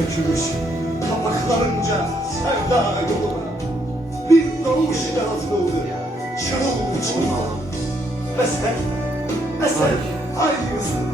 çökülmüş Kapaklarınca sevda yoluna Bir doğuş yaratıldı Çırıl uçurma Ve sen, ve sen aynısın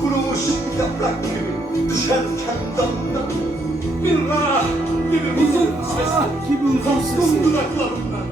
Kurumuş yaprak gibi düşerken damdan Bir rah gibi uzun sesli gibi uzun Koptum sesi. dudaklarımdan.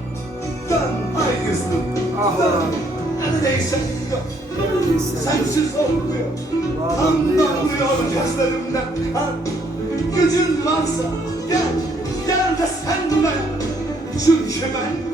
Dön aynısın Ah lan. Neredeyse Sensiz olmuyor. Kan damlıyor gözlerimden. Kan. Gücün varsa gel Gel de sen dayan Çünkü ben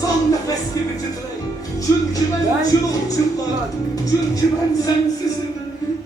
son nefes gibi titreyim. Çünkü ben, Ben- çırılçıplak. Çünkü ben sensizim.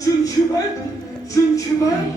Çünkü ben Çünkü ben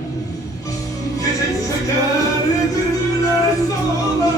Gece çöker güneş dolar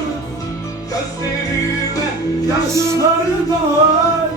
Gözlerime yaşlar doğar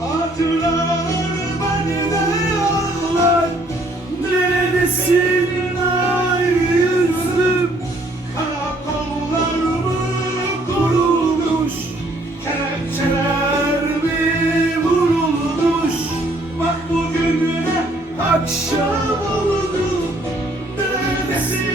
Hatıralar bende ağlar Neredesin akşam oldu Neredesin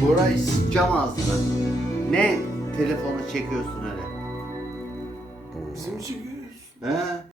Koray ağzına. Ne telefonu çekiyorsun öyle? Bizim çekiyoruz. He?